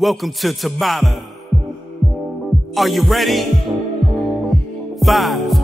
Welcome to Tabata. Are you ready? Five.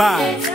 five.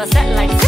on a set like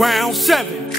Round seven.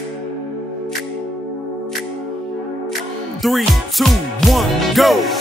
Three, two, one, go.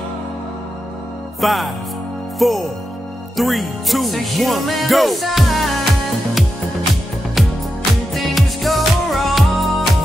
Five, four, three, two, one, go.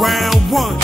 Round one.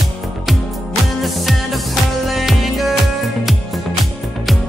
When the scent of her lingers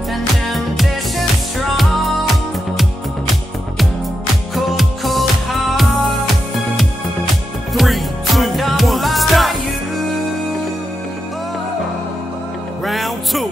and ambition strong, cold, cold heart. Three, two, one, stop. Round two.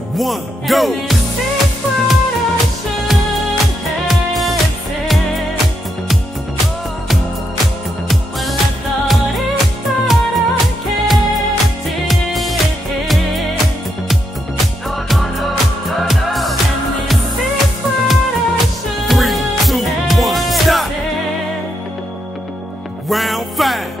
Round five.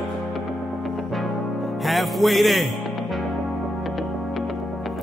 Halfway there.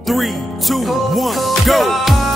Three, two, one, go.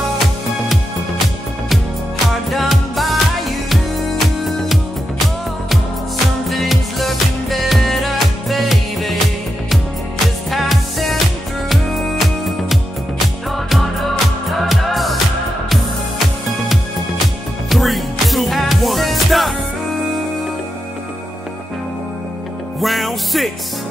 Round six.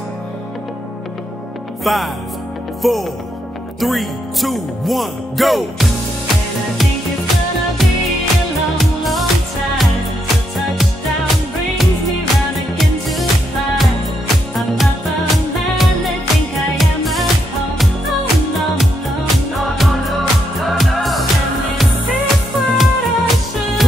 Five, four, three, two, one, go.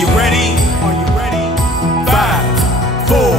you ready? Are you ready? Five, four,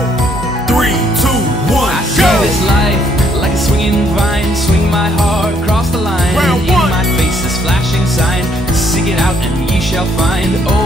three, two, one, I go. See this life like a swinging vine, swing my heart across the line. Round one. In my face, this flashing sign, seek it out and ye shall find. Oh,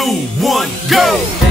two, one, go!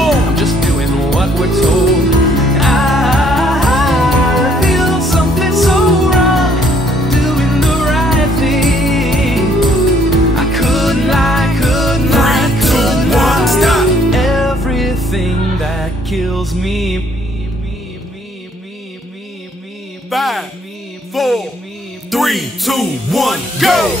go!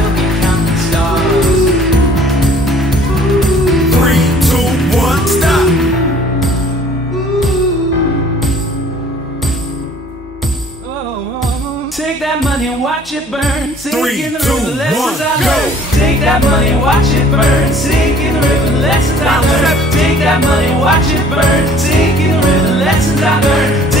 that money, watch it burn. Sink in the river, lessons I learned. Take that money, watch it burn. Sink in the river, lessons I learned.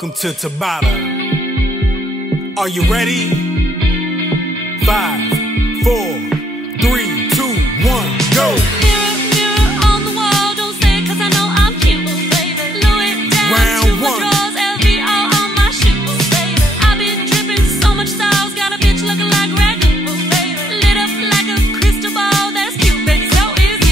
Welcome to Tabata. Are you ready? Five.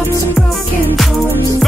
up some broken bones.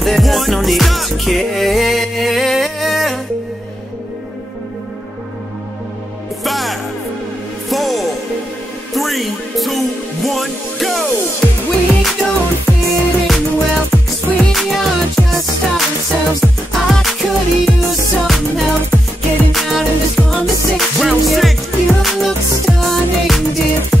look stunning, dear.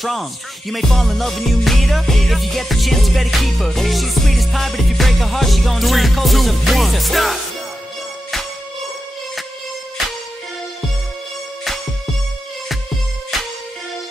Strong. You may fall in love when you meet her. If you get the chance, you better keep her. She's sweet as pie, but if you break her heart, she gon' Three, turn cold two, as a one, freezer. stop.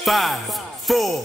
Five, four,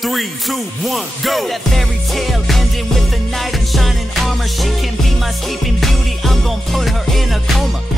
three, two, one, go. That fairy tale ending with a knight in shining armor. She can be my sleeping beauty. I'm gonna put her in a coma.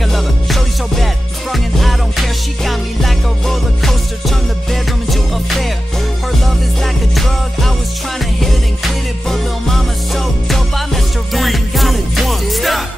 Damn, I love her. Shorty so bad, sprung and I don't care. She got me like a roller coaster. Turn the bedroom into a fair. Her love is like a drug. I was trying to hit it and quit it, but little mama's so dope. I messed around Three, and got two, one, stop.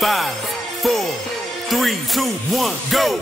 Five, four, three, two, one, go.